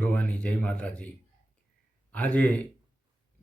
ભગવાનની જય માતાજી. આજે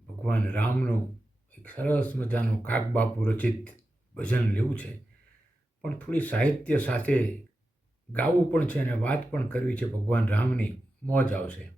ભગવાન રામનું એક સરસ મજાનું કાગબાપુ રચિત ભજન લેવું છે. પણ થોડી સાહિત્ય સાથે ગાવું પણ છે અને વાત પણ કરવી છે ભગવાન રામની, મોજ આવશે.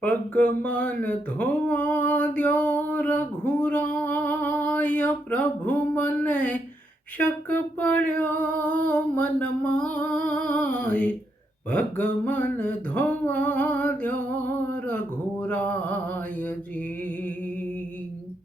પગ મન ધોવા દ્યો રઘુરાય, પ્રભુ મને શક પડ્યો મનમાય મન ધોવા દ્યો રઘુરાયજી.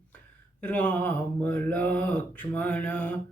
રામ લક્ષ્મણ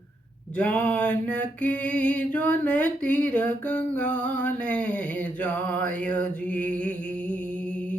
જાનકી જોને તીર ગંગાને જાયજી.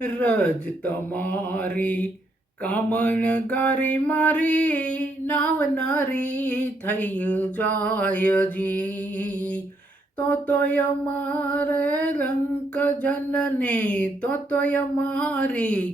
રજ તમારી કામણ ગારી મારી નાવનારી થઈ જાયજી. તો તોય મારે રંક જનની તો તોય મારી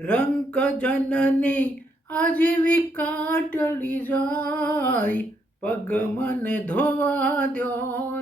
રંક જનની આજીવિકા ટળી જાય. પગ મને ધોવા દો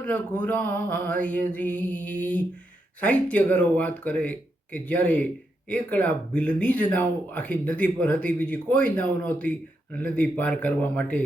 રઘુરાયજી. સાહિત્યકારો વાત કરે કે જ્યારે એકડા બિલની જ નાવ આખી નદી પર હતી, બીજી કોઈ નાવ નહોતી નદી પાર કરવા માટે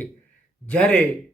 જ્યારે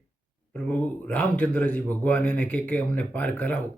પ્રભુ રામચંદ્રજી ભગવાન એને કે કે અમને પાર કરાવો.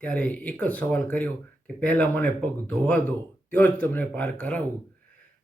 ત્યારે એક જ સવાલ કર્યો કે પહેલાં મને પગ ધોવા દો, તો જ તમને પાર કરાવું.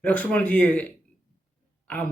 લક્ષ્મણજીએ આમ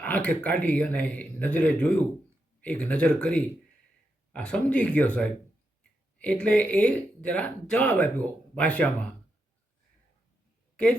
આંખે કાઢી અને નજરે જોયું, એક નજર કરી. આ સમજી ગયો સાહેબ. એટલે એ જરા જવાબ આપ્યો ભાષામાં કે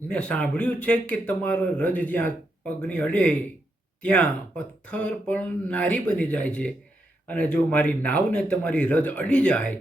મેં સાંભળ્યું છે કે તમારો રજ જ્યાં પગની અડે ત્યાં પથ્થર પણ નારી બની જાય છે. અને જો મારી નાવને તમારી રજ અડી જાય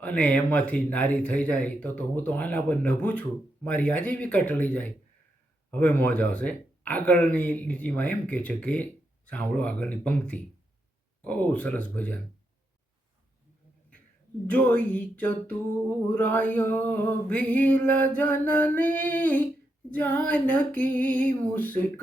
અને એમાંથી નારી થઈ જાય તો તો હું તો આના પર નભું છું. મારી આજીવિકા ટળી જાય. હવે મોજ આવશે. આગળની લીટીમાં એમ કહે છે કે સાંભળો આગળની પંક્તિ. બહુ સરસ ભજન. જોઈ ચતુરાય ભીલ જનની જાનકી મુસ્કાયજી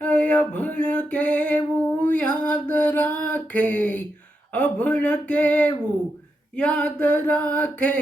અભણ કેવું યાદ રાખે અભણ કેવું યાદ રાખે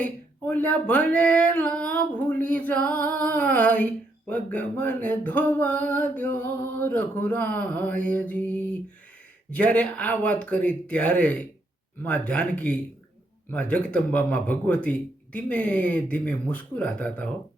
ઓલા ભણેલા ભૂલી જાય પગ મને ધોવા દો રઘુરાયજી જ્યારે આ વાત કરી ત્યારે માં જાનકી માં જગદંબા માં ભગવતી ધીમે ધીમે મુસ્કુરાતા હતા હો.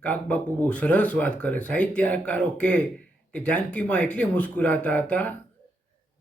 કાકબાપુ બહુ સરસ વાત કરે. સાહિત્યકારો કે જાનકીમાં એટલી મુસ્કુરાતા હતા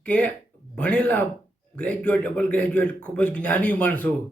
કે ભણેલા ગ્રેજ્યુએટ ડબલ ગ્રેજ્યુએટ ખૂબ જ જ્ઞાની માણસો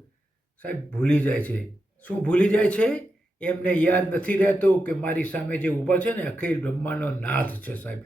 સાહેબ ભૂલી જાય છે. શું ભૂલી જાય છે? એમને યાદ નથી રહેતું કે મારી સામે જે ઊભા છે ને, અખિલ બ્રહ્માનો નાથ છે સાહેબ.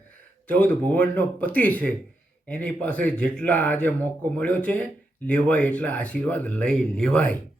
ચૌદ ભુવનનો પતિ છે. એની પાસે જેટલા આજે મોકો મળ્યો છે, લેવાય એટલા આશીર્વાદ લઈ લેવાય.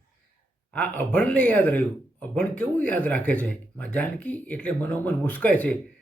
આ અભણને યાદ રહ્યું. અભણ કેવું યાદ રાખે છે? માં જાનકી એટલે મનોમન મુસ્કાય છે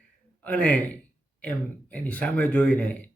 અને એમ એની સામે જોઈને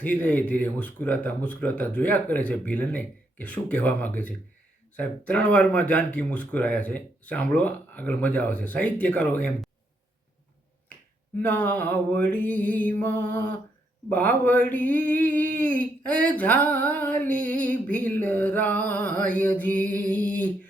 ધીરે ધીરે મુસ્કુરાતા મુસ્કુરાતા જોયા કરે છે ભીલને કે શું કહેવા માગે છે? સાહેબ, ત્રણ વારમાં જાનકી મુસ્કુરાયા છે. સાંભળો, આગળ મજા આવશે. સાહિત્યકારો એમ નાવડીમાં બાવડી ઝાલી ભીલરાયજી.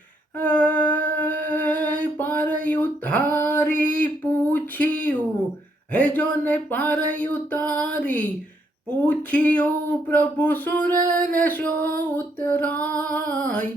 પારયું તારી પૂછ્યું. હે જો ને પારયું તારી પૂછ્યું. પ્રભુ સુરને શો ઉતરાય?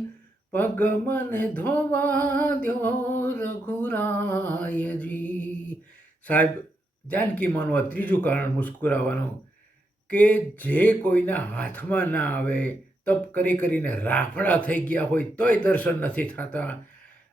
પગ મને ધોવા દ્યો રઘુરાયજી સાહેબ, જાનકી માનવા ત્રીજું કારણ મુસ્કુરાવાનું કે જે કોઈના હાથમાં ના આવે તપ કરી કરીને રાફડા થઈ ગયા હોય તોય દર્શન નથી થતા.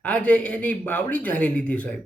આજે એની બાવળી ઝાલી લીધી સાહેબ.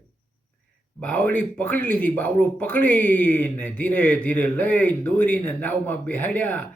બાવળી પકડી લીધી, બાવળું પકડીને ધીરે ધીરે લઈ દોરીને નાવમાં બેહાડ્યા.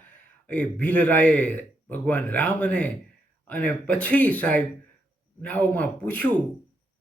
એ ભીલરાએ ભગવાન રામને અને પછી સાહેબ નાવમાં પૂછ્યું,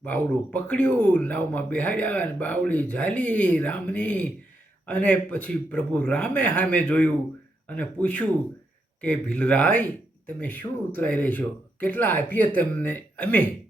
બાવળું પકડ્યું, નાવમાં બેહાડ્યા અને બાવળી ઝાલી રામની અને પછી પ્રભુ રામે સામે જોયું અને પૂછ્યું કે ભીલરાય, તમે શું ઉતરાઈ રહેશો કેટલા આપીએ તમને અમે?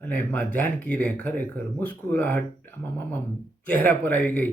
અને માં જાનકીને ખરેખર મુસ્કુરાહટ આમાં મામા ચહેરા પર આવી ગઈ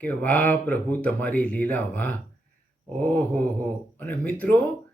કે વાહ પ્રભુ તમારી લીલા વાહ. ઓહો હો. અને મિત્રો,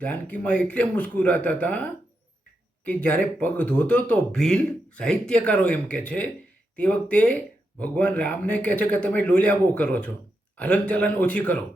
જાનકીમાં એટલે મુસ્કુરાતા હતા કે જ્યારે પગ ધોતો તો ભીલ સાહિત્યકારો એમ કે છે, તે વખતે ભગવાન રામને કહે છે કે તમે ડોલિયા બહુ કરો છો. હલનચલન ઓછી કરો.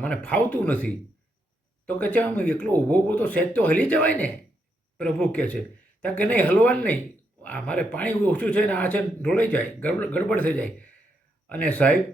મને ફાવતું નથી. તો કે છે આમ એકલો ઊભો ઊભો તો સહેજ તો હલી જવાય ને? પ્રભુ કહે છે. ત્યાં કે, નહીં, હલવાનું નહીં. આ મારે પાણી ઓછું છે ને, આ છે ઢોળાઈ જાય ગડબડ થઈ જાય. અને સાહેબ,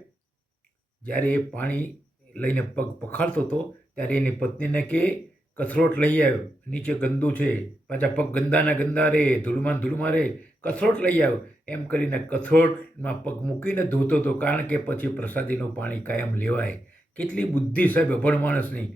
જ્યારે એ પાણી લઈને પગ પખાડતો હતો, ત્યારે એની પત્નીને કે, કથરોટ લઈ આવ્યો, નીચે ગંદુ છે, પાછા પગ ગંદાના ગંદા રે, ધૂળમાં ધૂળમાં રે, કથરોટ લઈ આવ્યો. એમ કરીને કથરોટમાં પગ મૂકીને ધોતો હતો કારણ કે પછી પ્રસાદીનું પાણી કાયમ લેવાય. કેટલી બુદ્ધિ સાહેબ, અભણ માણસની.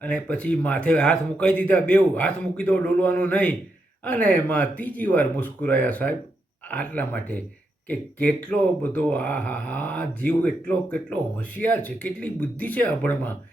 અને પછી માથે હાથ મુકાઈ દીધા બેઉ, હાથ મૂકી દો ડોલવાનું નહીં. અને એમાં ત્રીજી વાર મુસ્કુરાયા સાહેબ આટલા માટે કે કેટલો બધો આ હા હા, જીવ એટલો કેટલો હોશિયાર છે, કેટલી બુદ્ધિ છે અભણમાં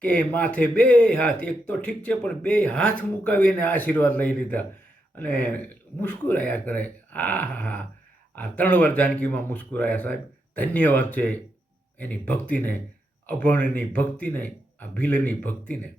કે માથે બે હાથ, એક તો ઠીક છે પણ બે હાથ મુકાવીને આશીર્વાદ લઈ લીધા. અને મુસ્કુરાયા કરે આ હા હા. આ ત્રણ વાર જાનકીમાં મુસ્કુરાયા સાહેબ. ધન્યવાદ છે એની ભક્તિને, અભણની ભક્તિને આ ભીલની ભક્તિને.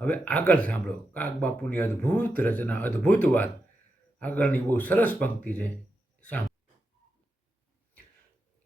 હવે આગળ સાંભળો કાક બાપુની અદ્ભુત રચના, અદ્ભુત વાત. આગળની બહુ સરસ પંક્તિ છે, સાંભળો.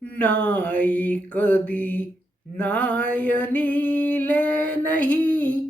નાઈ કદી નાયની લે નહીં,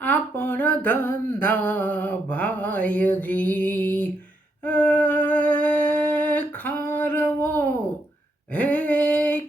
આપણ ધંધા ભાઈજી ખારવો, હે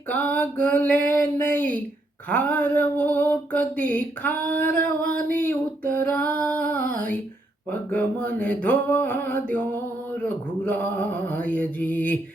કાગલે નહીં ખારવો કદી ખારવાની ઉતરાય. પગ મને ધોવા દ્યો રઘુરાયજી.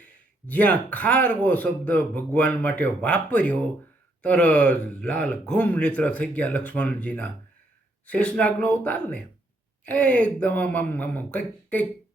જ્યાં ખારવો શબ્દ ભગવાન માટે વાપર્યો, તરત લાલ ઘૂમ નેત્ર થઈ ગયા લક્ષ્મણજીના. શેષનાગનો અવતાર ને. એકદમ આમ આમ આમ કંઈક કંઈક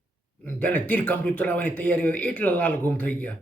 જાણે તીરકામઠું ચલાવવાની તૈયારી હોય, એટલા લાલ ઘૂમ થઈ ગયા.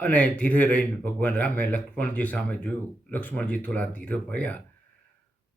અને ધીરે રહીને ભગવાન રામે લક્ષ્મણજી સામે જોયું. લક્ષ્મણજી થોડા ધીરે પડ્યા.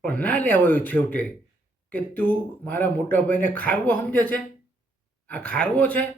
પણ ના લેવાયું છેવટે, કે તું મારા મોટા ભાઈને ખારવો સમજે છે? આ ખારવો છે?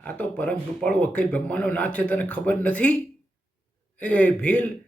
આ તો પરમ કૃપાળુ વકીલ બ્રહ્માનો નાથ છે, તને ખબર નથી? એ ભીલ,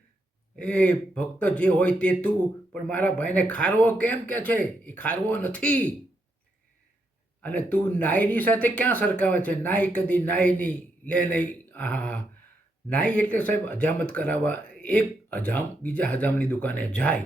એ ભક્ત જે હોય તે તું, પણ મારા ભાઈને ખારવો કેમ કે છે? એ ખારવો નથી. અને તું નાઈની સાથે ક્યાં સરખાવે છે? નાઈ કદી નાઈની લે નહીં. હા નાઈ એટલે સાહેબ હજામત કરાવવા, એક હજામ બીજા હજામની દુકાને જાય,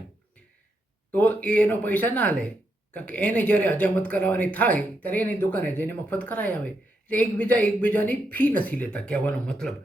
તો એ એનો પૈસા ના લે. કારણ કે એને જ્યારે હજામત કરાવવાની થાય, ત્યારે એની દુકાને જઈને મફત કરાવી આવે. એટલે એકબીજા એકબીજાની ફી નથી લેતા, કહેવાનો મતલબ.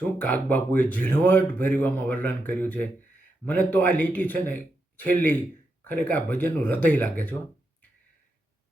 શું કાગબાપુએ ઝીણવટ ભર્યુંમાં વર્ણન કર્યું છે? મને તો આ લીટી છે ને, છેલ્લી ખરેખર આ ભજનનું હૃદય લાગે છે.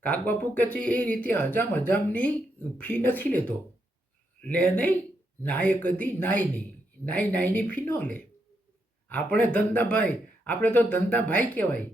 કાગબાપુ કે છે એ રીતે હજામ હજામની ફી નથી લેતો. લે નહીં નાય કદી નાય નહીં નાય નાયની ફી ન લે. આપણે ધંધાભાઈ, આપણે તો ધંધાભાઈ કહેવાય.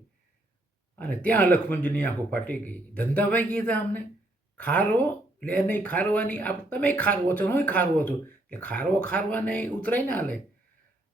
અને ત્યાં લખમંજની આંખો ફાટી ગઈ. ધંધાભાઈ કીધા અમને, ખારો? લે નહીં, ખારવાની આપ, તમે ખારવો છો હું ખારવો છું. એટલે ખારવો ખારવાને ઉતરાય ના લે.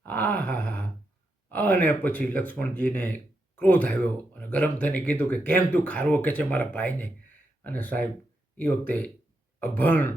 આ હા હા. અને પછી લક્ષ્મણજીને ક્રોધ આવ્યો અને ગરમ થઈને કીધું કે, કેમ તું ખારવો કે છે મારા ભાઈને? અને સાહેબ, એ વખતે અભણ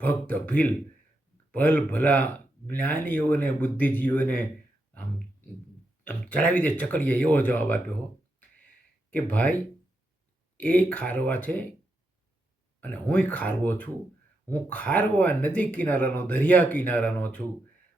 ભક્ત ભીલ ભલ ભલા જ્ઞાનીઓને, બુદ્ધિજીવીઓને આમ આમ ચડાવી દે ચકડીએ એવો જવાબ આપ્યો કે ભાઈ, એ ખારવા છે અને હુંય ખારવો છું. હું ખારવા નદી કિનારાનો, દરિયા કિનારાનો છું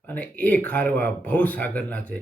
અને એ ખારવા ભવસાગરના છે.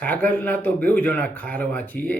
સાગરના તો બેઉ જણા ખારવા છીએ,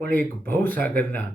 પણ એક ભવસાગરના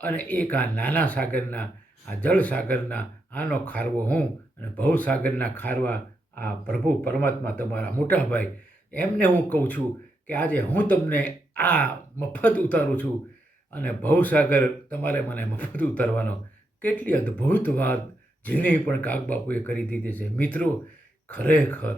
અને એક આ નાના સાગરના, આ જળસાગરના આનો ખારવો હું અને ભવસાગરના ખારવા આ પ્રભુ પરમાત્મા તમારા મોટા ભાઈ, એમને હું કહું છું કે આજે હું તમને આ મફત ઉતારું છું અને ભવસાગર તમારે મને મફત ઉતારવાનો કેટલી અદ્ભુત વાત જેને પણ કાગબાપુએ કરી દીધી છે. મિત્રો, ખરેખર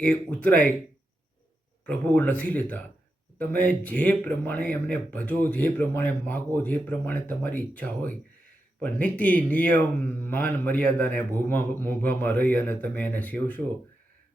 એ ઉતરાય પ્રભુ નથી લેતા. તમે જે પ્રમાણે એમને ભજો, જે પ્રમાણે માગો, જે પ્રમાણે તમારી ઈચ્છા હોય પણ નીતિ, નિયમ, માન, મર્યાદાને ભૂમાં મોભામાં રહી અને તમે એને સેવશો,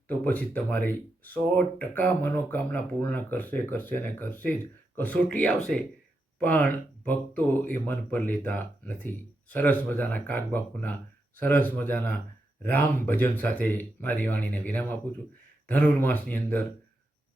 તો પછી તમારી સો ટકા મનોકામના પૂર્ણ કરશે કરશે ને કરશે જ. કસોટી આવશે, પણ ભક્તો એ મન પર લેતા નથી. સરસ મજાના કાગબાપુના, સરસ મજાના રામ ભજન સાથે મારી વાણીને વિરામ આપું છું. ધનુર્માસની અંદર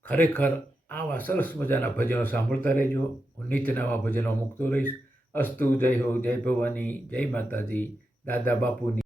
ખરેખર આવા સરસ મજાના ભજનો સાંભળતા રહેજો. હું નિત્ય નવા ભજનો મૂકતો રહીશ. અસ્તુ જય હો જય ભવાની જય માતાજી દાદા બાપુની.